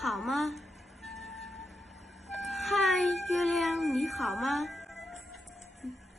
好吗？嗨，月亮，你好吗？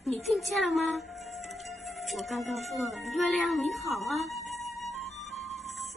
你听见了吗？我刚刚说月亮你好啊。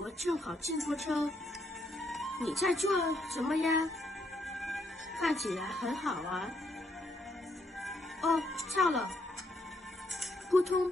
我正好经过车，你在做什么呀？看起来很好玩。哦，跳了，扑通。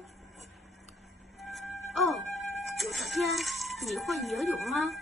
哦，我的天，你会游泳吗？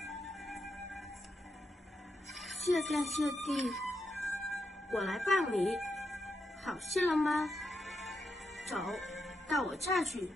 谢天谢地，我来帮你，好些了吗？走，到我这去，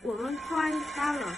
我们快到了。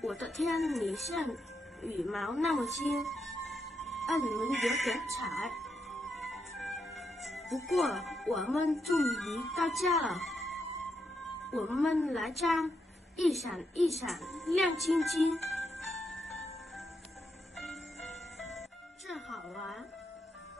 我的天，你像羽毛那么轻，按你们有点踩。不过我们终于到家了，我们来张一闪一闪亮晶晶。好玩，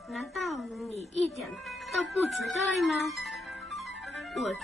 难道你一点都不觉得累吗？我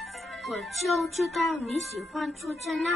我就知道你喜欢坐在那，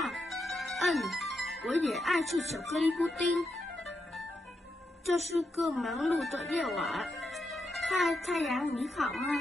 嗯，我也爱吃巧克力布丁。这是个忙碌的夜晚，嗨，太阳你好吗？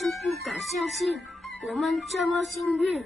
真不敢相信，我们这么幸运。